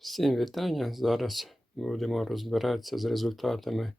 Всім вітання. Зараз будемо розбиратися з результатами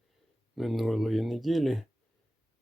минулої неділі.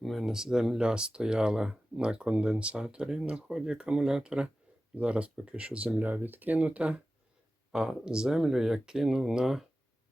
У мене земля стояла на конденсаторі на вході акумулятора. Зараз поки що земля відкинута, а землю я кинув на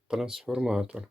трансформатор.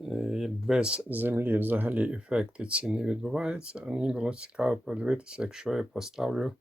Е, Без землі взагалі ефекти ці не відбуваються. А мені було цікаво подивитися, якщо я поставлю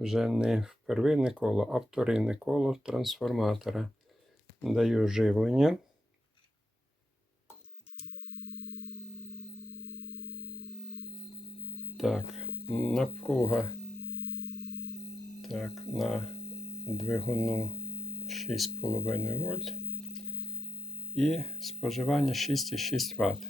вже не в первинне коло, а вторинне коло трансформатора. Даю живлення. Так, напруга. Так, на двигуну 6,5 вольт. І споживання 6,6 Вт.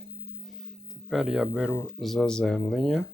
Тепер я беру заземлення.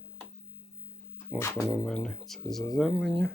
От воно в мене це заземлення.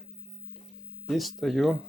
І стаю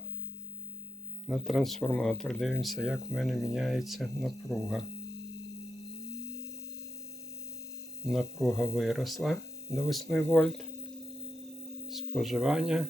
на трансформатор. Дивимося, як в мене міняється напруга. Напруга виросла до 8 вольт. Споживання.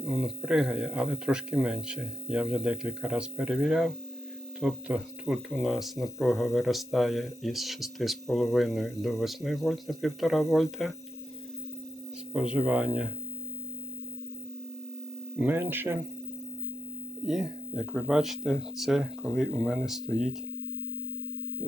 Воно пригає, але трошки менше. Я вже декілька разів перевіряв. Тобто тут у нас напруга виростає із 6,5 до 8 вольт на 1,5 вольта. Споживання менше. І, як ви бачите, це коли у мене стоїть е,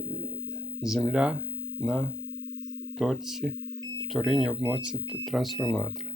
земля на точці вторинній обмотці трансформатора.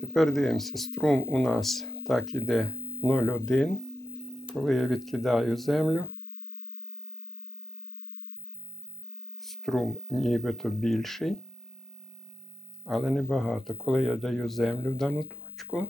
Тепер дивимося, струм у нас так іде 0,1. Коли я відкидаю землю, струм нібито більший, але небагато. Коли я даю землю в дану точку,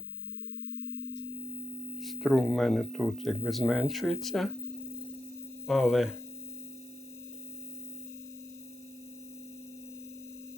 струм в мене тут якби зменшується, але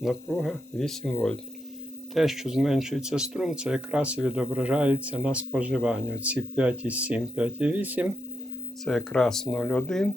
напруга 8 вольт. Те, що зменшується струм, це якраз і відображається на споживанні. Оці 5,7, 5,8 це якраз 0,1.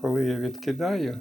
Коли я відкидаю,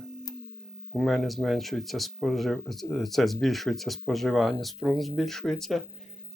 у мене зменшується спожив... це збільшується споживання, струм збільшується.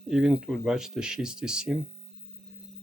І він тут, бачите, 6,7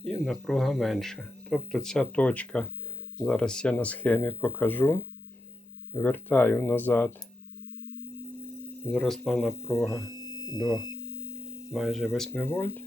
і напруга менша. Тобто ця точка, зараз я на схемі покажу. Вертаю назад, зросла напруга до майже 8 вольт,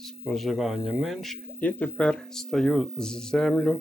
споживання менше. І тепер стаю з землю.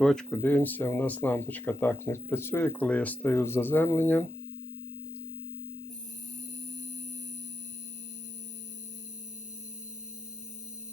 Точку, дивимося, у нас лампочка так не працює, коли я стою з заземленням.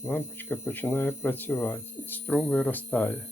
Лампочка починає працювати і струм виростає.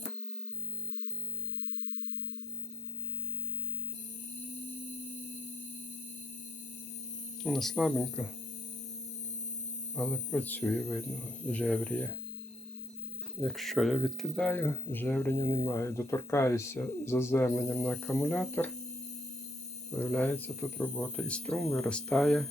Вона слабенька, але працює, видно, жевріє. Якщо я відкидаю, жеврення немає. Доторкаюся заземленням на акумулятор, появляється тут робота. І струм виростає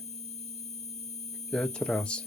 в 5 разів.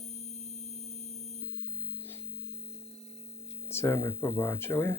Це ми побачили.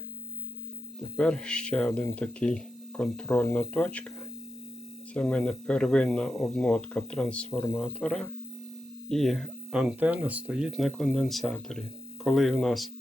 Тепер ще один такий контрольна точка. Це в мене первинна обмотка трансформатора і антенна стоїть на конденсаторі. Коли у нас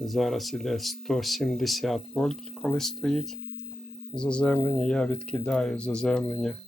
зараз іде 170 вольт, коли стоїть заземлення, я відкидаю заземлення.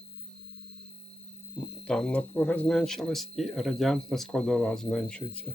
Там напруга зменшилась і радіантна складова зменшується.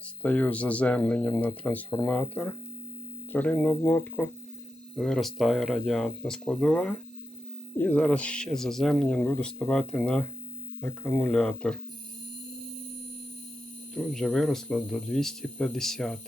Стаю заземленням на трансформатор, вторинну обмотку, виростає радіантна складова. І зараз ще заземленням буду ставати на акумулятор. Тут вже виросло до 250.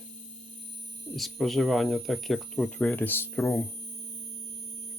І споживання, так як тут виріс струм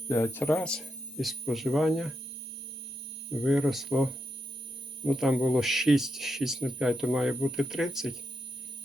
5 разів, і споживання виросло. Ну там було 6, 6 на 5, то має бути 30.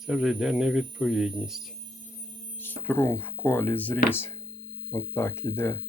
Це вже йде невідповідність. Струм в колі зріс. Отак От іде.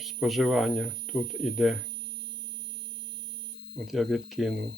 Споживання тут іде. От я відкинув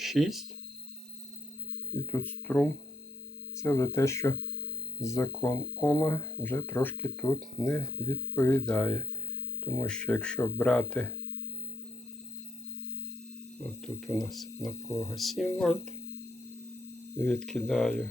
6. І тут струм. Це вже те, що закон Ома вже трошки тут не відповідає. Тому що якщо брати От тут у нас напруга 7 вольт. Відкидаю.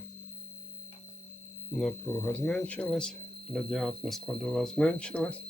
Напруга зменшилась, радіатна складова зменшилась.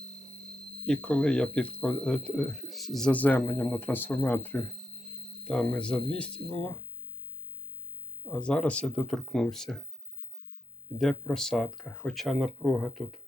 І коли я підкладаю з заземленням на трансформаторі, там і за 200 було. А зараз я доторкнувся. Йде просадка. Хоча напруга тут,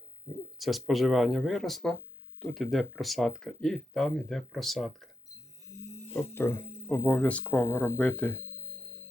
це споживання виросло, тут йде просадка і там йде просадка. Тобто обов'язково робити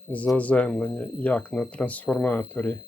заземлення як на трансформаторі,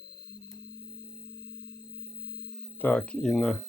так і на.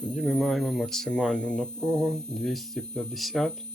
Тоді ми маємо максимальну напругу 250.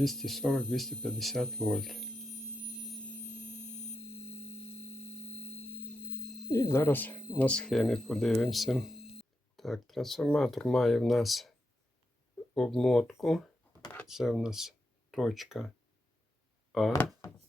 240-250 вольт. І зараз на схемі подивимося. Так, трансформатор має в нас обмотку. Це в нас точка А.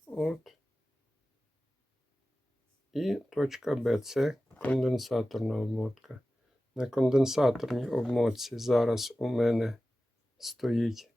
От. І точка Б. Це конденсаторна обмотка. На конденсаторній обмотці зараз у мене стоїть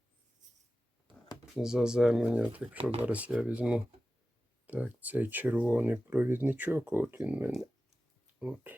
заземлення. От Якщо зараз я візьму так, цей червоний провідничок, от він в мене. От,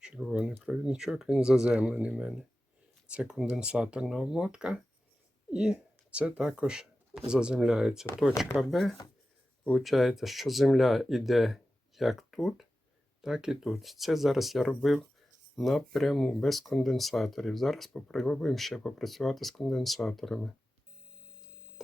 червоний провідничок, він заземлений в мене. Це конденсаторна обмотка. І це також заземляється. Точка Б. Получається, що земля йде як тут, так і тут. Це зараз я робив напряму без конденсаторів. Зараз попробуємо ще попрацювати з конденсаторами.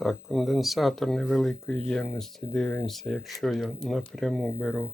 Так, конденсатор невеликої ємності. Дивимося, якщо я напряму беру.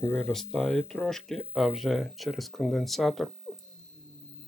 Виростає трошки, а вже через конденсатор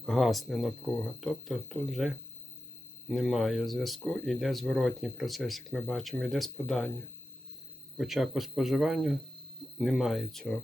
гасне напруга. Тобто тут вже немає зв'язку, іде зворотній процес, як ми бачимо, йде спадання. Хоча по споживанню немає цього.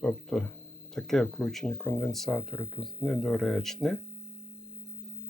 Тобто таке включення конденсатору тут недоречне.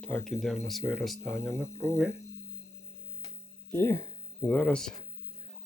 Так, іде в нас виростання напруги. І зараз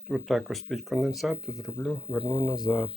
тут також стоїть конденсатор, зроблю, верну назад.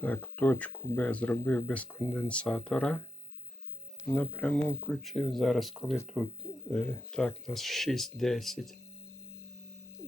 Так, точку Б зробив без конденсатора. Напряму включив. Зараз, коли тут е, так, у нас 6-10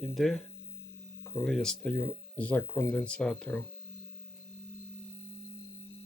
іде, коли я стою за конденсатором.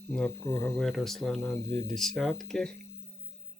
Напруга виросла на 2 десятки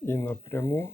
і напряму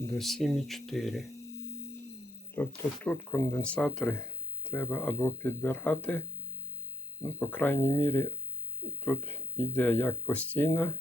до 7,4. Тобто тут конденсатори треба або підбирати, ну, по крайній мірі, тут йде як постійна,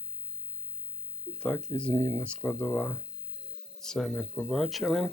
так і змінна складова. Це ми побачили.